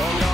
Bongo.